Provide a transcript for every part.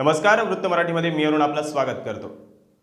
नमस्कार वृत्त मराठीमध्ये मी अरुण आपलं स्वागत करतो.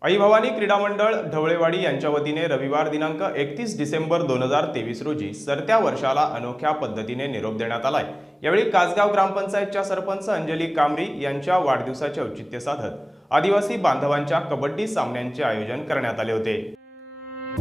आई भवानी क्रीडा मंडळ ढवळेवाडी यांच्या वतीने रविवार दिनांक एकतीस डिसेंबर दोन हजार तेवीस रोजी सरत्या वर्षाला अनोख्या पद्धतीने निरोप देण्यात आलाय. यावेळी कासगाव ग्रामपंचायतच्या सरपंच अंजली कांबरी यांच्या वाढदिवसाचे औचित्य साधत आदिवासी बांधवांच्या कबड्डी सामन्यांचे आयोजन करण्यात आले होते.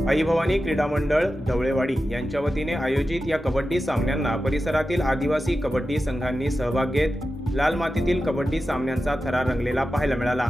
आई भवानी क्रीडा मंडळ ढवळेवाडी यांच्या वतीने आयोजित या कबड्डी सामन्यांना परिसरातील आदिवासी कबड्डी संघांनी सहभाग घेत लाल मातीतील कबड्डी सामन्यांचा थरार रंगलेला पाहायला मिळाला.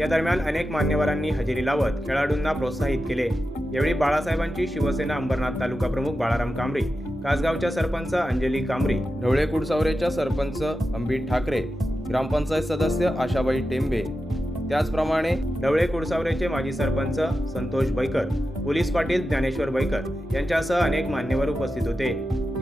या दरम्यान अनेक मान्यवरांनी हजेरी लावत खेळाडूंना प्रोत्साहित केले. यावेळी बाळासाहेबांची शिवसेना अंबरनाथ तालुका प्रमुख बाळाराम कांबरी कासगावच्या सरपंच अंजली कांबरी ढवळे कुडसावरेच्या सरपंच अंबित ठाकरे ग्रामपंचायत सदस्य आशाबाई टेंबे. त्याचप्रमाणे ढवळे कुडसावरेचे माजी सरपंच संतोष बैकर पोलीस पाटील ज्ञानेश्वर बैकर यांच्यासह अनेक मान्यवर उपस्थित होते.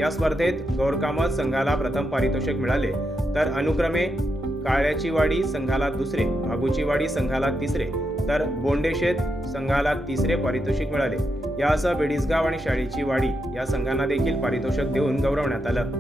या स्पर्धेत गौरकामत संघाला प्रथम पारितोषिक मिळाले. तर अनुक्रमे काळ्याची वाडी संघाला दुसरे भागूची वाडी संघाला तिसरे तर बोंडेशेत संघाला तिसरे पारितोषिक मिळाले. यासह बेडिसगाव आणि शाळेची वाडी या संघांना देखील पारितोषिक देऊन गौरवण्यात आलं.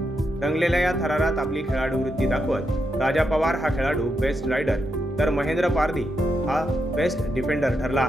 रंगलेल्या या थरारात आपली खेळाडू वृत्ती दाखवत राजा पवार हा खेळाडू बेस्ट रायडर तर महेंद्र पारधी हा बेस्ट डिफेंडर ठरला.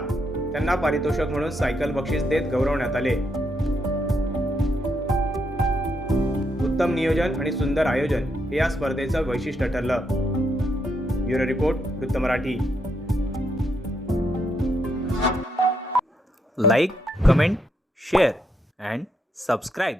त्यांना पारितोषिक म्हणून सायकल बक्षीस देत गौरवण्यात आले. उत्तम नियोजन आणि सुंदर आयोजन हे या स्पर्धेचं वैशिष्ट्य ठरलं. Bureau report Vrutta Marathi. Like comment share and subscribe.